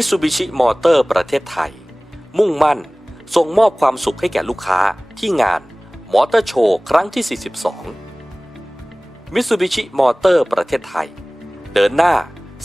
มิ t ซูบิชิมอเตอร์ประเทศไทย มุ่งมั่นส่งมอบความสุขให้แก่ลูกค้าที่งานมอเตอร์โชว์ครั้งที่ 42 มิ t ซูบิชิมอเตอร์ประเทศไทย เดินหน้า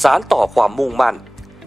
สารต่อความมุ่งมั่น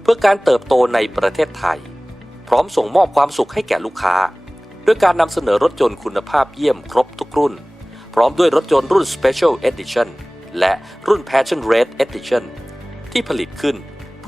เพื่อการเติบโตในประเทศไทย พร้อมส่งมอบความสุขให้แก่ลูกค้า ด้วยการนำเสนอรถยนต์คุณภาพเยี่ยมครบทุกรุ่น พร้อมด้วยรถยนต์รุ่น Special Edition และรุ่น Passion Red Edition ที่ผลิตขึ้น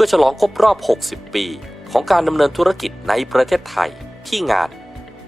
พื่อฉลองครบรอบ 60 ปี ของการดำเนินธุรกิจในประเทศไทยที่งาน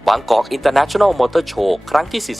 บางกอก International Motor Show ครั้งที่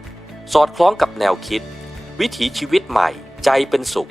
42 สอดคล้องกับแนวคิด วิถีชีวิตใหม่ใจเป็นสุข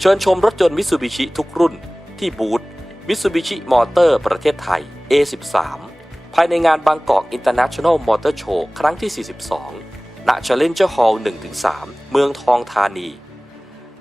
เชิญชมรถยนต์มิ t ซูบิชิทุกรุ่น ที่บูธมิ t ซูบิชิมอเตอร์ประเทศไทย A13 ภายในงานบางกอก International Motor Show ครั้งที่ 42 ณ Challenger Hall 1-3 เมืองทองธานี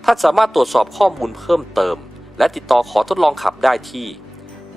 ท่านสามารถตรวจสอบข้อมูลเพิ่มเติม และติดต่อขอทดลองขับได้ที่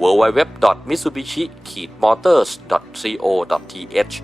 www.mitsubishi-motors.co.th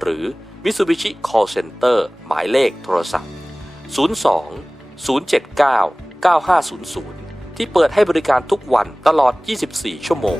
หรือ Mitsubishi Call Center หมายเลขโทรศัพท์ 02 079 9500 ที่เปิดให้บริการทุกวันตลอด 24 ชั่วโมง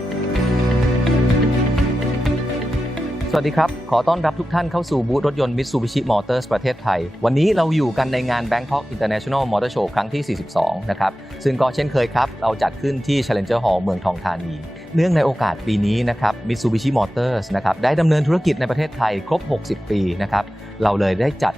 สวัสดีครับ ขอต้อนรับทุกท่านเข้าสู่บูธรถยนต์ Mitsubishi Motors ประเทศไทย วันนี้เราอยู่กันในงาน Bangkok International Motor Show ครั้งที่ 42 นะครับ ซึ่งก็เช่นเคยครับ เราจัดขึ้นที่ Challenger Hall เมืองทองธานี เนื่องในโอกาสปีนี้นะครับ Mitsubishi Motors นะครับได้ดำเนินธุรกิจในประเทศไทยครบ 60 ปีนะครับเราเลยได้จัด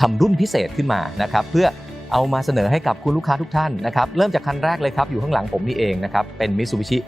ทำรุ่นพิเศษขึ้นมานะครับเพื่อเอามาเสนอให้กับคุณลูกค้าทุกท่านนะครับเริ่มจากคันแรกเลยครับ อยู่ข้างหลังผมนี่เองนะครับเป็น Mitsubishi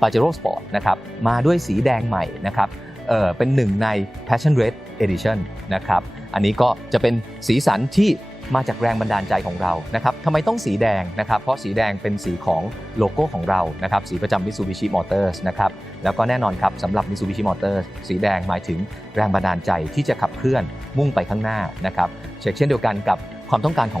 Pajero Sport นะครับมาด้วยสีแดงใหม่นะครับเอ่อเป็นหนึ่งใน Passion Red Edition นะครับอันนี้ก็จะเป็นสีสันที่ มาจากแรงบันดาลใจของเรานะครับทำไมต้องสีแดงนะครับเพราะสีแดงเป็นสีของโลโก้ของเรานะครับสีประจำ Mitsubishi Motors นะครับแล้วก็แน่นอนครับสำหรับ Mitsubishi Motors สีแดงหมายถึงแรงบันดาลใจที่จะขับเคลื่อนมุ่งไปข้างหน้านะครับเช่นเช่นเดียวกันกับความต้องการขอ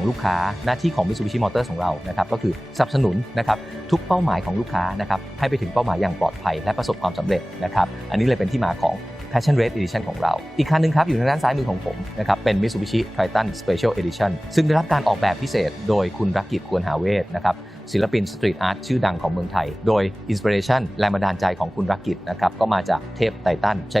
งลูกค้าหน้าที่ของ Mitsubishi Motors ของเรานะครับก็คือสนับสนุนนะครับทุกเป้าหมายของลูกค้านะครับให้ไปถึงเป้าหมายอย่างปลอดภัยและประสบความสำเร็จนะครับอันนี้เลยเป็นที่มาของ Passion Red Edition ของเรา อีกคันหนึ่งครับ อยู่ทางด้านซ้ายมือของผมนะครับเป็น Mitsubishi Triton Special Edition ซึ่งได้รับการออกแบบพิเศษโดยคุณรักกิจควรหาเวทนะครับศิลปินสตรีทอาร์ตชื่อดังของเมืองไทย โดยอินสปิเรชันแรงบันดาลใจของคุณรักกิจนะครับก็มาจากเทพไททันใช้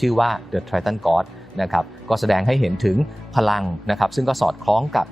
ชื่อว่า The Triton God นะครับก็แสดงให้เห็นถึงพลังนะครับซึ่งก็สอดคล้องกับ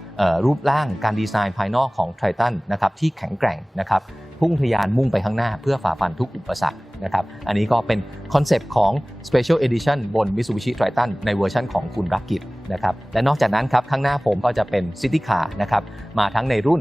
รูปร่างการดีไซน์ภายนอกของ Triton นะครับที่แข็งแกร่งนะครับ พุ่งทะยานมุ่งไปข้างหน้าเพื่อฝ่าฟันทุกอุปสรรคนะครับอันนี้ก็เป็นคอนเซปต์ของ Special Edition บน Mitsubishi Triton ในเวอร์ชันของคุณรักกิจนะครับและนอกจากนั้นครับข้างหน้าผมก็จะเป็น City Car นะครับมาทั้งในรุ่น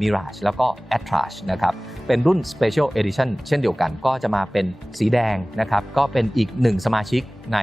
Mirage แล้วก็ a t r a s นะครับเป็นรุ่น Special Edition เช่นเดียวกันก็จะมาเป็นสีแดงนะครับก็เป็นอีกหนึ่งสมาชิกใน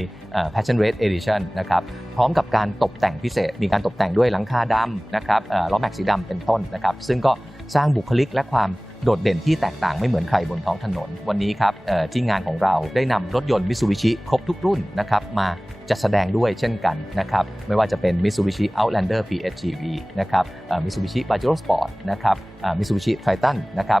Passion Red Edition นะครับพร้อมกับการตกแต่งพิเศษ มีการตกแต่งด้วยหลังคาดำนะครับล้อแม็กสีดำเป็นต้นนะครับซึ่งก็สร้างบุคลิกและความ โดดเด่นที่แตกต่างไม่เหมือนใครบนท้องถนน วันนี้ครับที่งานของเราได้นำรถยนต์มิ t ูบิชิครบทุกรุ่นนะครับมาจัดแสดงด้วยเช่นกันนะครับไม่ว่าจะเป็น Mitsubishi Outlander PHEV นะครับเอ่อ Mitsubishi Pajero Sport นะครับเอ่อ Mitsubishi Triton นะครับ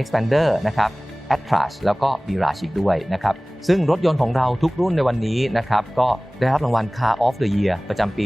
Expander นะครับ a t r a s แล้วก็ Mirage อีกด้วยนะครับซึ่งรถยนต์ของเราทุกรุ่นในวันนี้นะครับก็ได้รับรางวัล Car of the Year ประจำปี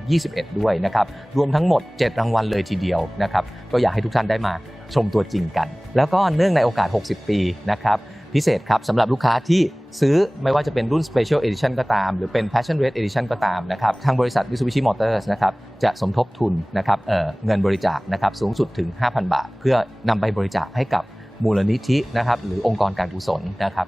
2021 ด้วยนะครับรวมทั้งหมด 7 รางวัลเลยทีเดียวนะครับก็อยากให้ทุกท่านได้มาชมตัวจริงกัน แล้วก็เนื่องในโอกาส 60 ปีนะครับพิเศษครับสำหรับลูกค้าที่ซื้อไม่ว่าจะเป็นรุ่น Special Edition ก็ตาม หรือเป็น Passion Red Edition ก็ตามนะครับทางบริษัท Mitsubishi Motors นะครับจะสมทบทุนนะครับเเงินบริจาคนะครับสูงสุดถึง 5,000 บาท เพื่อนำไปบริจาคให้กับ มูลนิธินะครับหรือองค์กรการกุศลนะครับ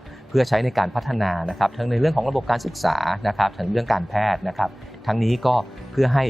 เพื่อใช้ในการพัฒนานะครับทั้งในเรื่องของระบบการศึกษานะครับทั้งเรื่องการแพทย์นะครับ ทั้งนี้ก็เพื่อให้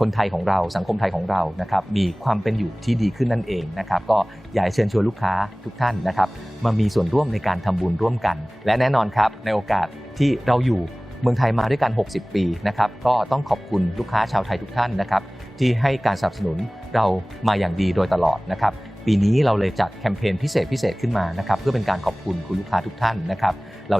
คนไทยของเราสังคมไทยของเรานะครับมีความเป็นอยู่ที่ดีขึ้นนั่นเองนะครับก็อยากเชิญชวนลูกค้าทุกท่านนะครับมามีส่วนร่วมในการทำบุญร่วมกัน และแน่นอนครับในโอกาสที่เราอยู่เมืองไทยมาด้วยกัน 60 ปีนะครับก็ต้องขอบคุณลูกค้าชาวไทยทุกท่านนะครับที่ให้การสนับสนุนเรามาอย่างดีโดยตลอดนะครับ ปีนี้เราเลยจัดแคมเปญพิเศษพิเศษขึ้นมานะครับเพื่อเป็นการขอบคุณคุณลูกค้าทุกท่านนะครับเรา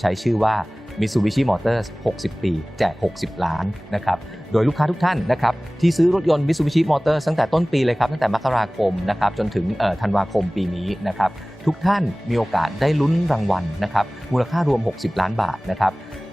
ใช้ชื่อว่า Mitsubishi Motors 60 ปี แจก 60 ล้านนะครับ โดยลูกค้าทุกท่านนะครับที่ซื้อรถยนต์ Mitsubishi Motors ตั้งแต่ต้นปีเลยครับ ตั้งแต่มกราคมนะครับจนถึงธันวาคมปีนี้นะครับ ทุกท่านมีโอกาสได้ลุ้นรางวัลนะครับมูลค่ารวม 60 ล้านบาทนะครับ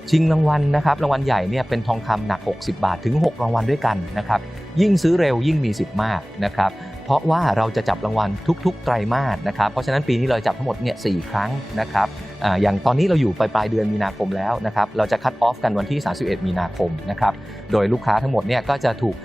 ชิงรางวัลนะครับรางวัลใหญ่เนี่ยเป็นทองคำหนัก 60 บาทถึง 6 รางวัลด้วยกันนะครับยิ่งซื้อเร็วยิ่งมีสิทธิ์มากนะครับเพราะว่าเราจะจับรางวัลทุก ๆ ไตรมาสนะครับเพราะฉะนั้นปีนี้เราจับทั้งหมดเนี่ยสครั้งนะครับออย่างตอนนี้เราอยู่ปลายปลายเดือนมีนาคมแล้วนะครับเราจะคัดออฟกันวันที่ 31 มีนาคมนะครับโดยลูกค้าทั้งหมดเนี่ยก็จะถูก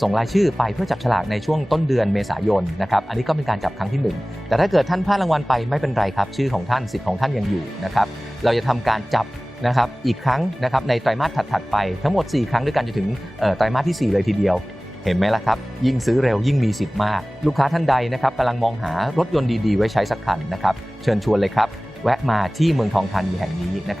ส่งรายชื่อไปเพื่อจับฉลากในช่วงต้นเดือนเมษายนนะครับอันนี้ก็เป็นการจับครั้งที่หนึ่งแต่ถ้าเกิดท่านพลาดรางวัลไปไม่เป็นไรครับ ชื่อของท่านสิทธิ์ของท่านยังอยู่นะครับเราจะทำการจับ นะครับอีกครั้งนะครับในไตรมาสถัดๆไปทั้งหมด 4 ครั้งด้วยกันจนถึงไตรมาสที่ 4 เลยทีเดียว เห็นไหมล่ะครับ ยิ่งซื้อเร็วยิ่งมีสิทธิ์มาก ลูกค้าท่านใดนะครับกำลังมองหารถยนต์ดีๆ ไว้ใช้สักคันนะครับเชิญชวนเลยครับแวะมาที่เมืองทองธานีแห่งนี้นะค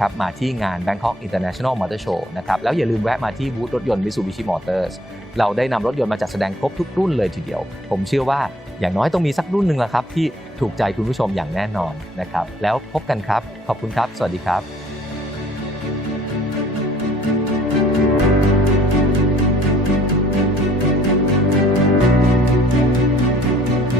รับมาที่งาน Bangkok International Motor Show นะครับแล้วอย่าลืมแวะมาที่บูธรถยนต์ Mitsubishi Motors เราได้นำรถยนต์มาจัดแสดงครบทุกรุ่นเลยทีเดียว ผมเชื่อว่าอย่างน้อยต้องมีสักรุ่นหนึ่งละครับ ที่ถูกใจคุณผู้ชมอย่างแน่นอนนะครับแล้วพบกันครับ ขอบคุณครับ สวัสดีครับ